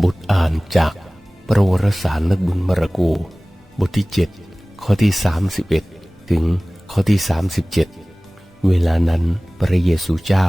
บทอ่านจากประวรสารนักบุญมรกู บทที่ 7 ข้อที่ 31 ถึงข้อที่ 37 เวลานั้นพระเยซูเจ้า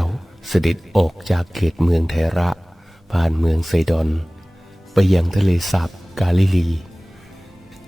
เสด็จออกจากเขตเมืองเทระ ผ่านเมืองไซดอน ไปยังทะเลสาบกาลิลี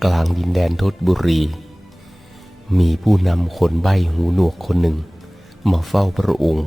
กลางดินแดนทศบุรี มีผู้นำคนใบ้หูหนวกคนหนึ่ง มาเฝ้าพระองค์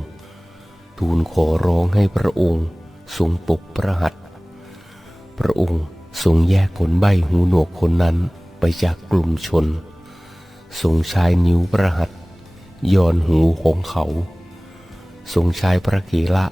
ทูลขอร้องให้พระองค์ทรงปกพระหัตถ์ พระองค์ทรงแยกคนใบหูหนวกคนนั้นไปจากกลุ่มชน ทรงใช้นิ้วพระหัตย้อนหูของเขา ทรงใช้พระเกละ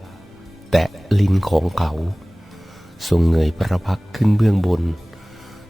แตะลิ้นของเขา ทรงเงยพระพักขึ้นเบื้องบน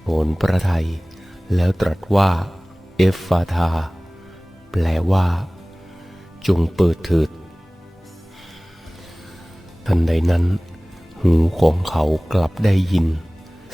โผนพระไทย แล้วตรัสว่า เอฟฟาธาแปลว่า จงเปิดเถิด ทันใดนั้น หูของเขากลับได้ยิน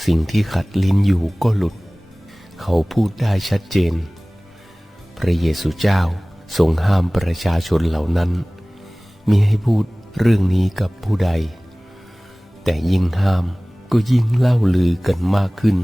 สิ่งที่ขัดลิ้นอยู่ก็หลุด เขาพูดได้ชัดเจน พระเยซูเจ้าทรงห้ามประชาชนเหล่านั้นมิให้พูดเรื่องนี้กับผู้ใด แต่ยิ่งห้ามก็ยิ่งเล่าลือกันมากขึ้น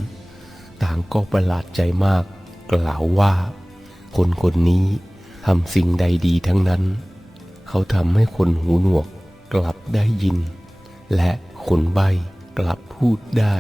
ต่างก็ประหลาดใจมาก กล่าวว่า คนคนนี้ทำสิ่งใดดีทั้งนั้น เขาทำให้คนหูหนวกกลับได้ยิน และ คนใบกลับพูดได้